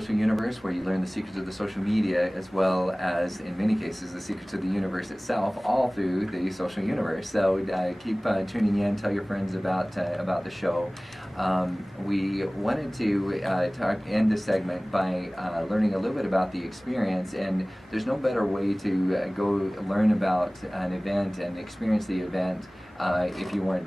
social universe where you learn the secrets of the social media as well as, in many cases, the secrets of the universe itself, all through the social universe. So uh, keep uh, tuning in, tell your friends about, uh, about the show. Um, we wanted to uh, talk, end the segment by uh, learning a little bit about the experience, and there's no better way to uh, go learn about an event and experience the event uh, if you weren't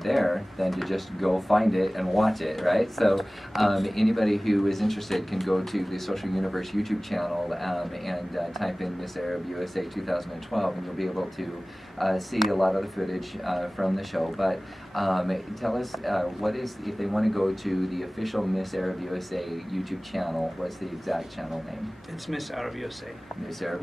there than to just go find it and watch it, right? So um, anybody who is interested can go to the Social Universe YouTube channel um, and uh, type in Miss Arab USA 2012 and you'll be able to uh, see a lot of the footage uh, from the show. But um, tell us uh, what is, if they want to go to the official Miss Arab USA YouTube channel, what's the exact channel name? It's Miss Arab USA. Miss Arab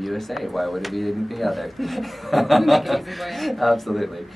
USA, why would it be anything other? make it easy. Absolutely.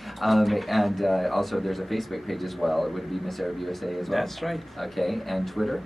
And uh, also there's a Facebook page as well. It would be Miss Arab USA as well? That's right. Okay, and Twitter?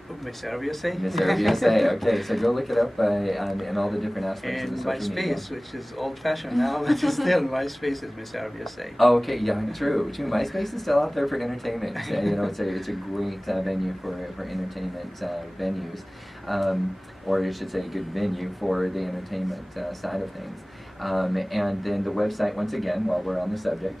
Miss Arab USA. Miss Arab USA. Okay, so go look it up uh, on, in all the different aspects And of the social media. MySpace, which is old-fashioned now, but it's still MySpace is Miss Arab USA. Oh, okay, yeah, true. True. MySpace is still out there for entertainment. You know, it's a it's a great uh, venue for for entertainment uh, venues, um, or you should say, a good venue for the entertainment uh, side of things. Um, and then the website, once again, while we're on the subject.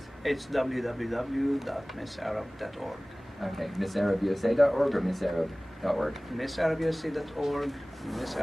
It's www.missarab.org. Okay, MissArabUSA.org or MissArab.org. MissArabUSA.org, Miss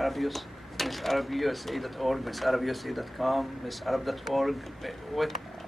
MissArabUSA.org, MissArabUSA.com, MissArab.org.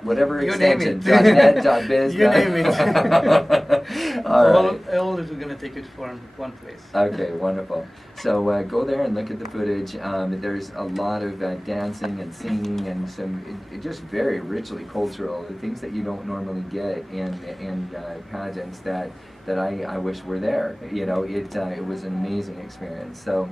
What? Whatever You name it. .net, dot .biz. You dot- name it. All all, right. all is going to take it from one place. Okay, wonderful. So uh, go there and look at the footage. Um, there's a lot of uh, dancing and singing and some it, it just very richly cultural. The things that you don't normally get in in uh, pageants that that I, I wish were there. You know, it uh, it was an amazing experience. So.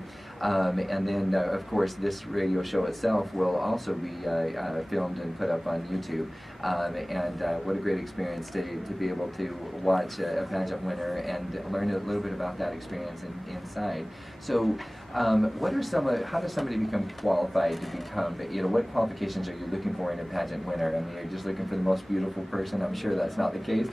Um, and then, uh, of course, this radio show itself will also be uh, uh, filmed and put up on YouTube. Um, and uh, what a great experience to, to be able to watch a, pageant winner and learn a little bit about that experience in, inside. So, um, what are some of, how does somebody become qualified to become, you know, what qualifications are you looking for in a pageant winner? I mean, you're just looking for the most beautiful person. I'm sure that's not the case.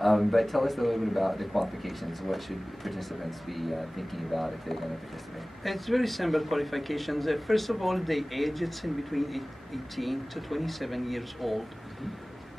Um, but tell us a little bit about the qualifications. What should participants be uh, thinking about if they're going to participate? It's very simple qualifications. Uh, first of all, the age it's in between 18 to 27 years old.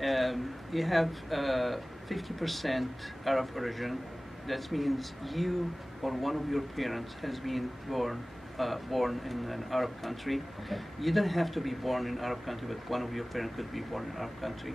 Um, you have uh, 50% Arab origin. That means you or one of your parents has been born uh, born in an Arab country. Okay. You don't have to be born in Arab country, but one of your parents could be born in Arab country.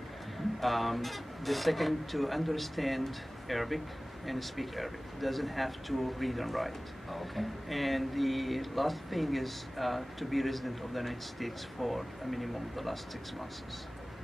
Um, the second, to understand Arabic and speak Arabic. Doesn't have to read and write. Okay. And the last thing is uh, to be resident of the United States for a minimum of the last six months.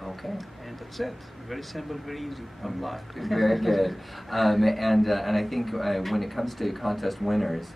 Okay. And that's it. Very simple, very easy. Um, Apply. Very good. Um, and uh, and I think uh, when it comes to contest winners,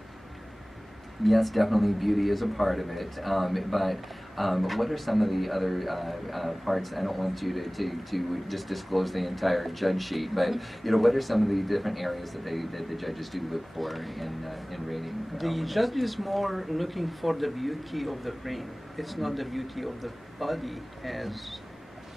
yes, definitely beauty is a part of it. Um, but um, what are some of the other uh, uh, parts? I don't want you to, to, to just disclose the entire judge sheet, but you know, what are some of the different areas that they that the judges do look for in uh, in rating? uh, The winners? judge is more looking for the beauty of the brain. It's not the beauty of the body as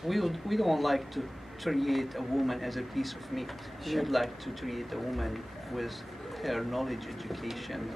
we would, we don't like to treat a woman as a piece of meat. We'd like to treat a woman with her knowledge, education,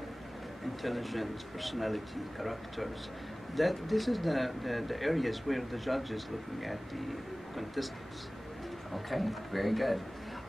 intelligence, personality, characters. That this is the, the, the areas where the judge is looking at the contestants. Okay, very good.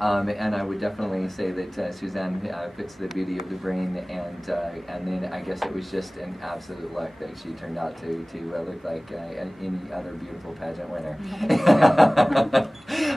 Um, and I would definitely say that uh, Suzanne uh, fits the beauty of the brain, and uh, and then I guess it was just an absolute luck that she turned out to to uh, look like uh, any other beautiful pageant winner.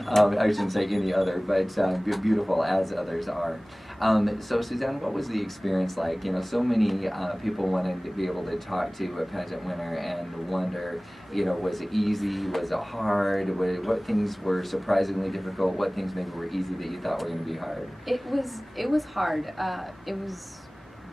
um, I shouldn't say any other, but uh, beautiful as others are. Um, so Suzanne, what was the experience like? You know, so many uh, people wanted to be able to talk to a pageant winner and wonder, you know, was it easy? Was it hard? What, what things were surprisingly difficult? What things maybe were easy that you thought were going to be hard? It was it was hard. Uh, it was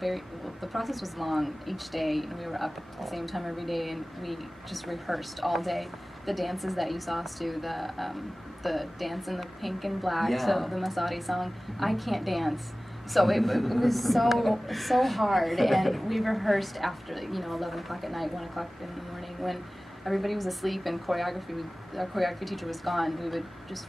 very. Well, the process was long each day. You know, we were up at the same time every day, and we just rehearsed all day. The dances that you saw us do, the um, the dance in the pink and black, Yeah. so the Masadi song. I Mhm. can't dance, so it, it was so so hard. And we rehearsed after you know eleven o'clock at night, one o'clock in the morning when. Everybody was asleep and choreography. Our choreography teacher was gone. We would just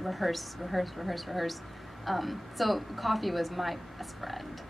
rehearse, rehearse, rehearse, rehearse. Um, so coffee was my best friend.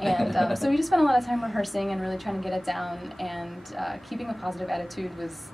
And um, so we just spent a lot of time rehearsing and really trying to get it down. And uh, keeping a positive attitude was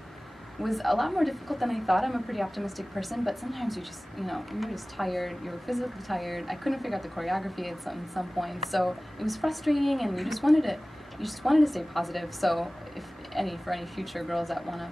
was a lot more difficult than I thought. I'm a pretty optimistic person, but sometimes you just, you know, you're just tired. You're physically tired. I couldn't figure out the choreography at some some point, so it was frustrating, and you just wanted to, you just wanted to stay positive. So if any for any future girls that want to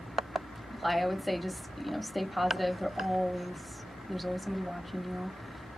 apply, I would say just you know stay positive. They're always there's always somebody watching you.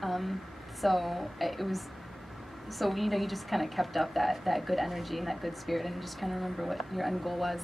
Um, so it it was so you know you just kind of kept up that that good energy and that good spirit and just kind of remember what your end goal was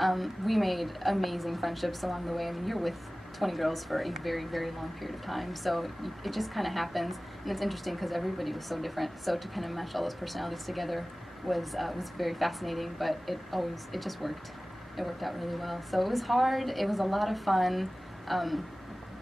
um, we made amazing friendships along the way. I mean you're with 20 girls for a very very long period of time so it just kind of happens. And it's interesting because everybody was so different. So to kind of mesh all those personalities together was uh, was very fascinating but it always it just worked. It worked out really well. So it was hard. It was a lot of fun. Um,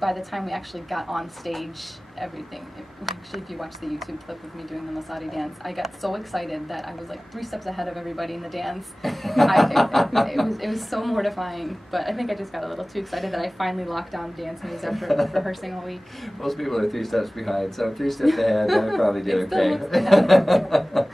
by the time we actually got on stage, everything. It, actually, if you watch the YouTube clip of me doing the Masadi dance, I got so excited that I was like three steps ahead of everybody in the dance. I, it, it, was it was so mortifying, but I think I just got a little too excited that I finally locked down dance moves after rehearsing all week. Most people are three steps behind, so three steps ahead, I probably did It okay.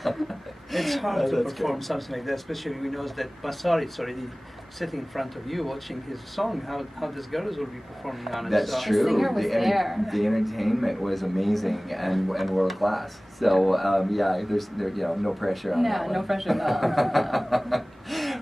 It's hard Oh, to perform good. something like that, especially when he know that Basar is already sitting in front of you watching his song. How how these girls will be performing on it. That's so. true. singer was the, enter- there. the entertainment was amazing and, and world class. So um, yeah, there's there, you know no pressure on No, that no one. pressure at all.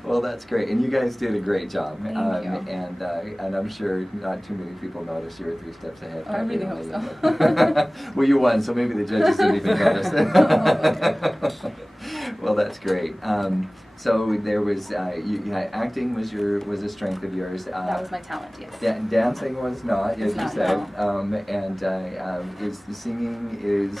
well, that's great, and you guys did a great job. Thank um, you. And uh, and I'm sure not too many people noticed you were three steps ahead. Oh, I really hope so. well, you won, so maybe the judges didn't even notice. well, that's great. Um, so there was uh, you, yeah, acting was your was a strength of yours. Uh, that was my talent, yes. Da- dancing was not, as you said, um, and uh, um, is the singing is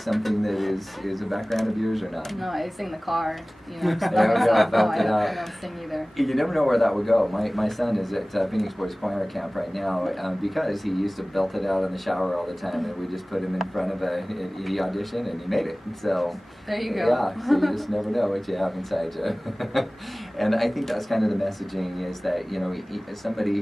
something that is is a background of yours or not? No, I sing in the car, you know, There we go. No, I don't, I don't sing either. You never know where that would go. My, my son is at uh, Phoenix Boys Choir Camp right now um, because he used to belt it out in the shower all the time, and we just put him in front of a he auditioned and he made it. So There you go. yeah, so you just never know what you have inside you. And I think that's kind of the messaging is that you know somebody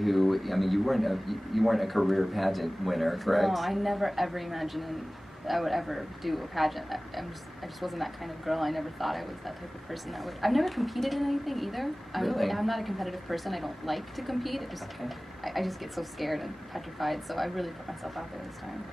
who I mean you weren't a you- you weren't a career pageant winner, correct? No, I never ever imagined I would ever do a pageant. I, I'm just, I just wasn't that kind of girl. I never thought I was that type of person that would. I've never competed in anything either. I'm, Really? I'm not a competitive person. I don't like to compete. It just, Okay. I, I just get so scared and petrified. So I really put myself out there this time.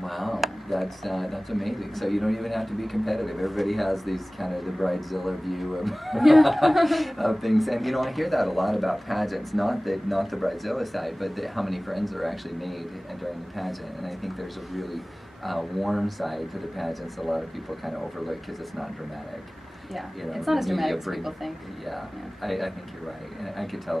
Wow, that's uh, that's amazing. So you don't even have to be competitive. Everybody has these kind of the bridezilla view of, Yeah. of things, and you know I hear that a lot about pageants. Not the not the bridezilla side, but the, how many friends are actually made during the pageant. And I think there's a really uh, warm side to the pageants. A lot of people kind of overlook because it's not dramatic. Yeah, You know, it's not as dramatic as people think. Yeah, Yeah. I, I think you're right. And I could tell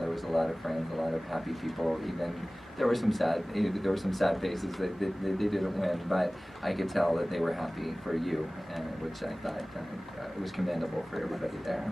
there was a lot of friends, a lot of happy people. Even there were some sad, eh, there were some sad faces that, that, that they didn't win, but I could tell that they were happy for you, and which I thought uh, uh, was commendable for everybody there.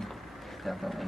Definitely.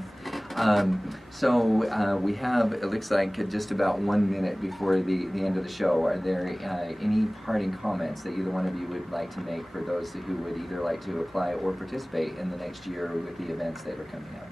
Um, so uh, we have, it looks like just about one minute before the, the end of the show. Are there uh, any parting comments that either one of you would like to make for those who would either like to apply or participate in the next year with the events that are coming up?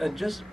Uh, just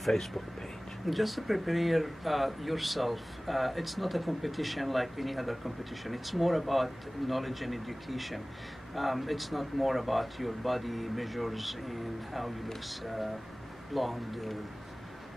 Facebook page. Just to prepare uh, yourself, uh, it's not a competition like any other competition. It's more about knowledge and education. Um, it's not more about your body measures and how you look, uh, blonde,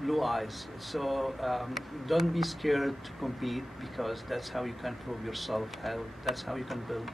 blue eyes. So um, don't be scared to compete because that's how you can prove yourself. How, that's how you can build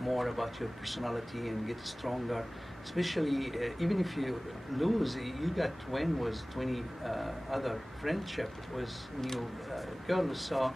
more about your personality and get stronger. Especially uh, even if you lose, you got to was 20 uh, other friendship with new uh, girls. So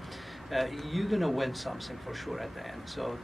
uh, you're gonna win something for sure at the end. So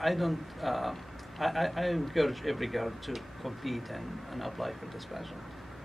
I don't. Uh, I, I, encourage every girl to compete and, and apply for this pageant.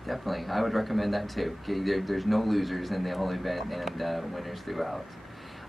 Definitely, I would recommend that too. There, there's no losers in the whole event and winners throughout.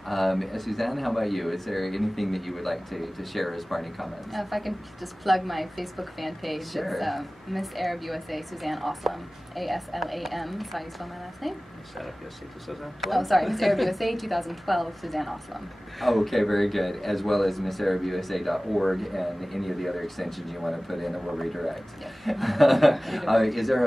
Um, uh, Suzanne, how about you? Is there anything that you would like to, to share as parting comments? Uh, if I can just plug my Facebook fan page, Sure. it's um, Miss Arab USA Suzanne Aslam, A S L A M. That's how you spell my last name. Miss Arab USA Oh, 2012. sorry, Miss Arab USA 2012, Suzanne Aslam. Oh, okay, very good. As well as MissArabUSA.org and any of the other extensions you want to put in, and we'll redirect. Yes. uh, is there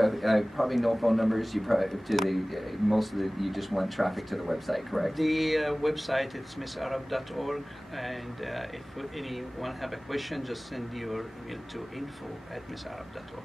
a, uh, probably no phone numbers? You probably to the uh, most of the you just want traffic to the website, correct? The uh, website is missarab.org, and uh, if anyone have a question, just send your email to info at missarab.org.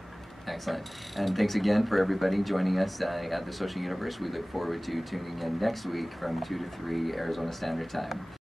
Excellent. And thanks again for everybody joining us uh, at the Social Universe. We look forward to tuning in next week from 2 to 3 Arizona Standard Time.